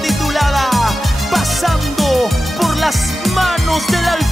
titulada Pasando por las manos del.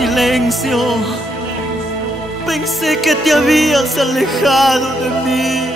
silencio. Pensé que te habías alejado de mí,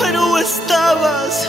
pero estabas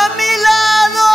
a mi lado.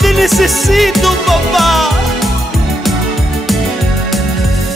Te necesito, papá.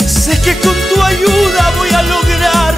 Sé que con tu ayuda voy a lograr.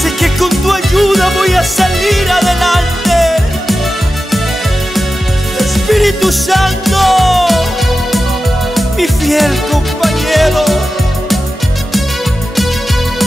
Sé que con tu ayuda voy a salir adelante. Espíritu Santo, mi fiel compañero.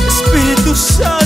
Espíritu Santo.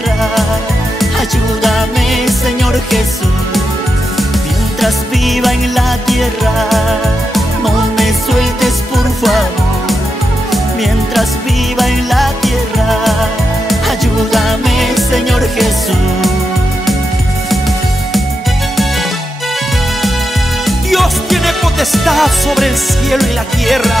potestad sobre el cielo y la tierra.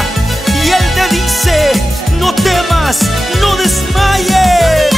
Y Él te dice, no temas, no desmayes.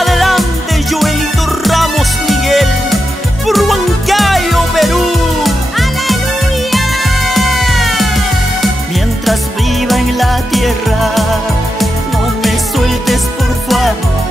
Adelante, Joelito Ramos Miguel, por Perú. ¡Aleluya! Mientras viva en la tierra, no me sueltes, por favor.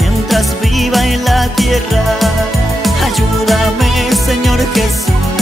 Mientras viva en la tierra, ayúdame, Señor Jesús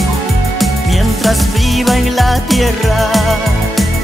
mientras viva en la tierra.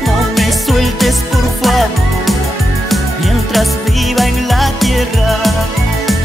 No me sueltes, por favor, mientras viva en la tierra.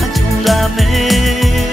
Ayúdame,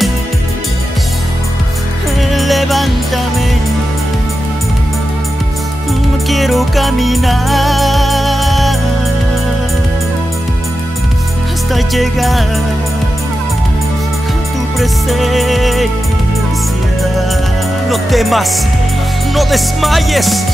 levántame. Quiero caminar hasta llegar a tu presencia. No temas no desmayes,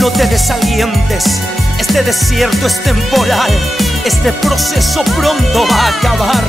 no te desalientes. Este desierto es temporal, este proceso pronto va a acabar.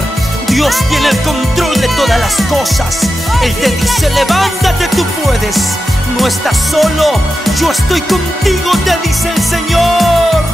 Dios tiene el control de todas las cosas. Él te dice, levántate, tú puedes. No estás solo, yo estoy contigo, te dice el Señor.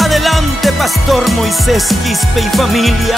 Adelante, Pastor Moisés Quispe y familia.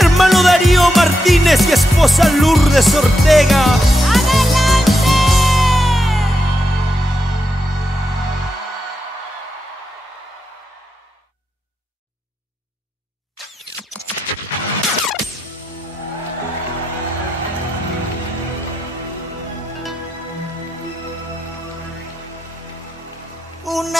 Hermano Darío Martínez y esposa Lourdes Ortega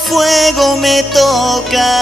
fuego me toca.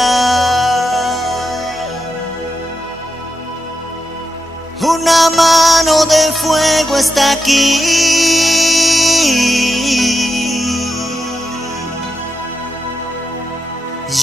Una mano de fuego está aquí.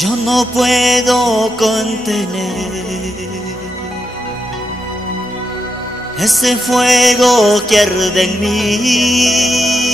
Yo no puedo contener ese fuego que arde en mí.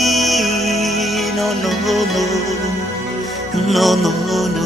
No, no, no.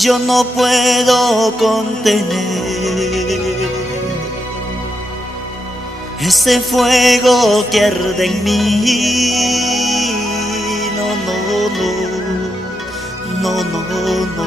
Yo no puedo contener ese fuego que arde en mí. No, no, no, no, no, no.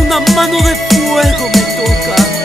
Una mano de fuego me toca.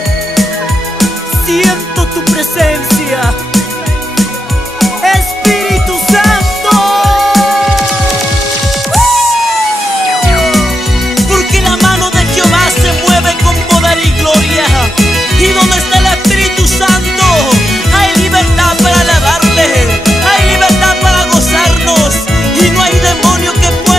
Siento tu presencia.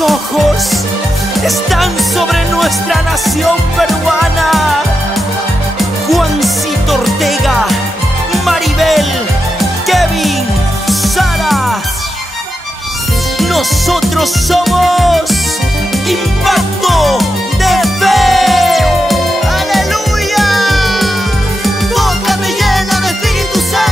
ojos están sobre nuestra nación peruana. Juancito Ortega, Maribel, Kevin, Sara. Nosotros somos.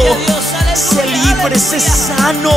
liberado, sé libre, sé sano.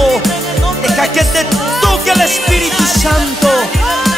Deja que te toque el Espíritu Santo,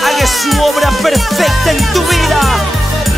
haga su obra perfecta en tu vida.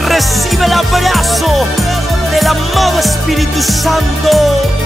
Recibe el abrazo del amado Espíritu Santo.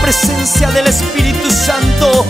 presencia del Espíritu Santo.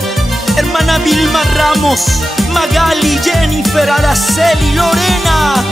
Hermana Vilma Ramos, Magali, Jennifer, Araceli, Lorena.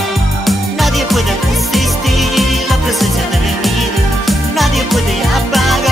Nadie puede resistir la presencia de mi vida. Nadie puede apagar.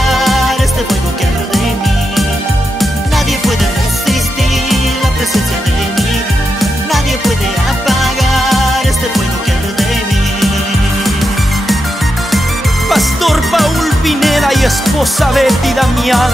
Pineda y esposa Betty Damián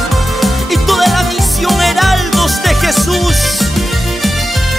y toda la misión heraldos de Jesús.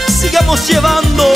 Sigamos llevando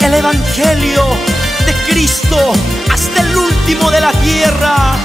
el Evangelio de Cristo hasta el último de la tierra.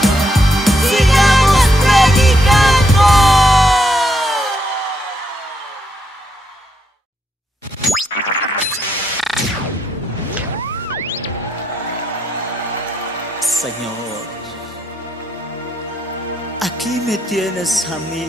aquí me tienes a mí,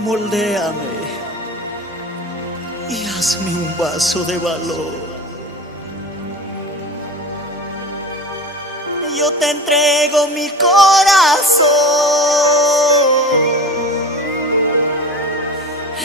moldéame y hazme un vaso de valor. Yo te entrego mi corazón,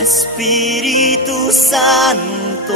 Espíritu Santo.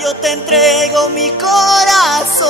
Yo te entrego mi corazón.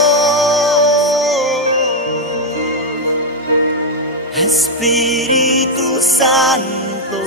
Espíritu Santo,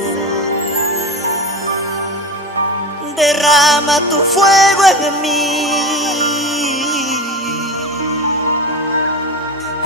derrama tu fuego en mí.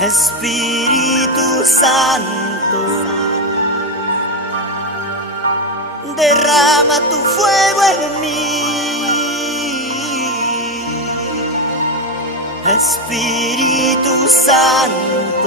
Espíritu Santo, derrama tu fuego en mí. Espíritu Santo.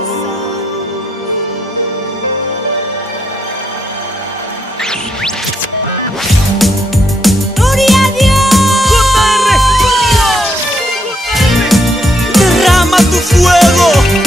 tu fuego.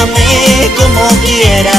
Como quieras.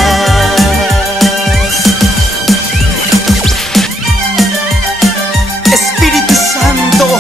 Espíritu Santo,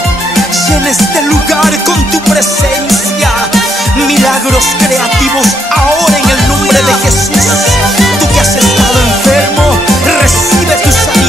llena este lugar con tu presencia. Milagros creativos ahora en el nombre de Jesús. Tú que has estado enfermo, recibe tu salud.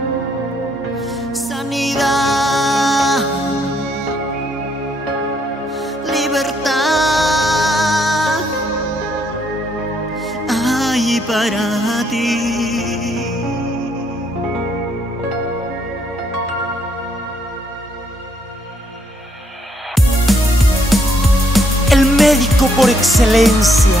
médico por excelencia,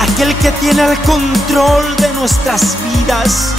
aquel que tiene el control de nuestras vidas,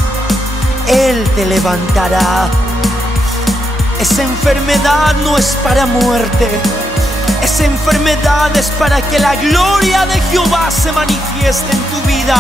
Él te levantará. Esa enfermedad no es para muerte, esa enfermedad es para que la gloria de Jehová se manifieste en tu vida.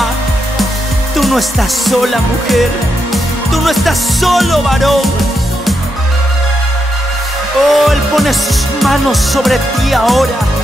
Tú no estás sola, mujer, tú no estás solo, varón. Oh, Él pone sus manos sobre ti ahora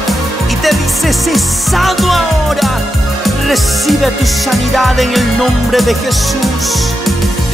y te dice, sé sano ahora. Recibe tu sanidad en el nombre de Jesús.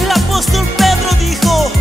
El apóstol Pedro dijo,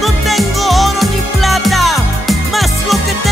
no tengo oro ni plata, más lo que tengo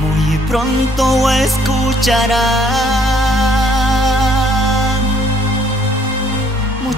Muy pronto escucharán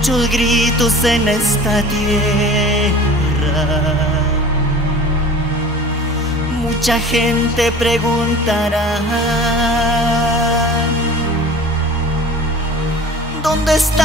muchos gritos en esta tierra. Mucha gente preguntará, ¿dónde están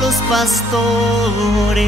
los pastores?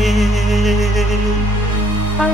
La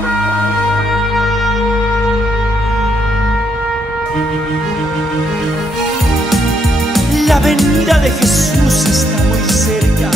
venida de Jesús está muy cerca.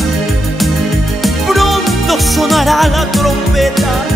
Pronto sonará la trompeta.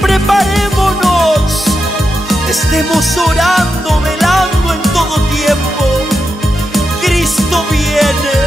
Preparémonos. Estemos orando, velando en todo tiempo. Cristo viene.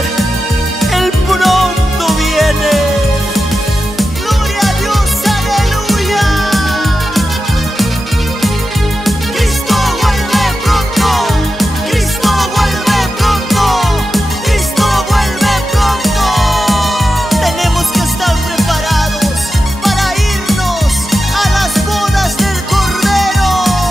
Él pronto viene.